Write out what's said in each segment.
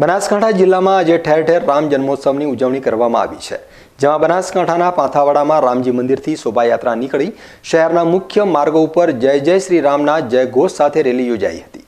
બનાસકાંઠા જિલ્લામાં આજે ઠેર ઠેર રામ જન્મોત્સવની ઉજવણી કરવામાં આવી છે, જેમાં બનાસકાંઠાના પાંથાવાડામાં રામજી મંદિરથી શોભાયાત્રા નીકળી, શહેરના મુખ્ય માર્ગો ઉપર જય જય શ્રી રામના જય ઘોષ સાથે રેલી યોજાઈ હતી.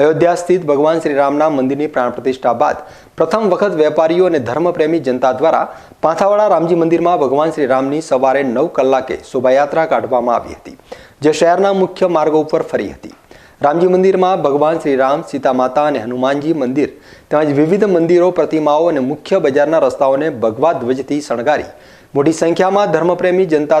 અયોધ્યા સ્થિત ભગવાન શ્રી રામના મંદિરની પ્રાણ પ્રતિષ્ઠા બાદ પ્રથમ વખત વેપારીઓ અને ધર્મપ્રેમી જનતા દ્વારા પાંથાવાડા રામજી મંદિરમાં ભગવાન શ્રી રામની સવારે નવ કલાકે શોભાયાત્રા કાઢવામાં આવી હતી, જે શહેરના મુખ્ય માર્ગો ઉપર ફરી હતી. રામજી મંદિરમાં ભગવાન શ્રી રામ સીતા માતા અને હનુમાનજી મંદિર તેમજ વિવિધ મંદિરો, પ્રતિમાઓ અને મુખ્ય બજારના રસ્તાઓને ભગવા ધ્વજથી શણગારી. મોટી સંખ્યામાં ધર્મપ્રેમી જનતા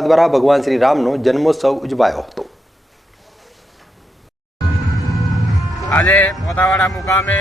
દ્વારા ભગવાન શ્રી રામનો જન્મોત્સવ ઉજવાયો હતો. આજે પોતાવાડા મુકામે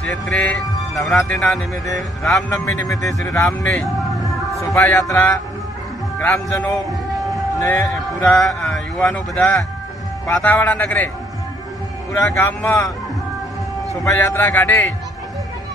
ચૈત્રી નવરાત્રિના નિમિત્તે, રામનવમી નિમિત્તે શ્રી રામની શોભાયાત્રા ગ્રામજનો ને પૂરા યુવાનો બધા પાતાવાડા નગરે પૂરા ગામમાં શોભાયાત્રા કાઢી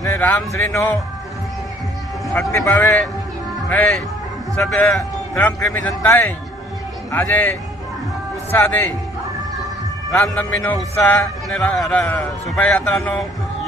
ને રામશ્રીનો ભક્તિભાવે થઈ સભ્ય ધર્મપ્રેમી જનતાએ આજે ઉત્સાહથી રામનવમીનો ઉત્સાહ ને શોભાયાત્રાનો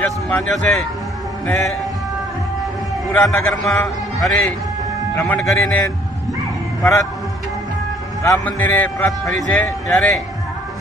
યશ માન્યો છે ને પૂરા નગરમાં ફરી ભ્રમણ કરીને પરત રામ મંદિરે પરત ફરી છે. ત્યારે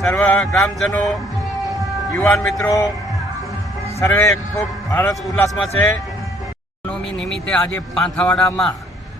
સર્વ ગ્રામજનો યુવાન મિત્રો, સર્વે ખૂબ હર્ષ ઉલ્લાસમાં છે. નવમી નિમિત્તે આજે પાંથાવાડામાં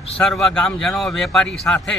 સર્વ ગામજનો વેપારી સાથે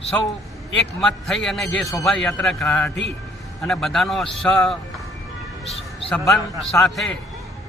સૌ એકમત થઈ અને જે શોભાયાત્રા કાઢી અને બધાનો સ, સંબંધ સાથે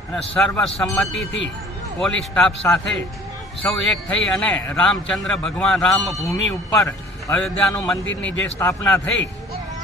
અને સર્વસંમતિથી પોલીસ સ્ટાફ સાથે સૌ એક થઈ અને રામચંદ્ર ભગવાન રામ ભૂમિ ઉપર અયોધ્યાનું મંદિરની જે સ્થાપના થઈ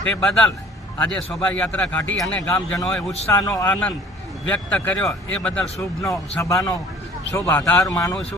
તે બદલ આજે શોભાયાત્રા કાઢી અને ગામજનોએ ઉત્સાહનો આનંદ વ્યક્ત કર્યો. એ બદલ શુભનો, સભાનો શુભ આધાર માનું છું.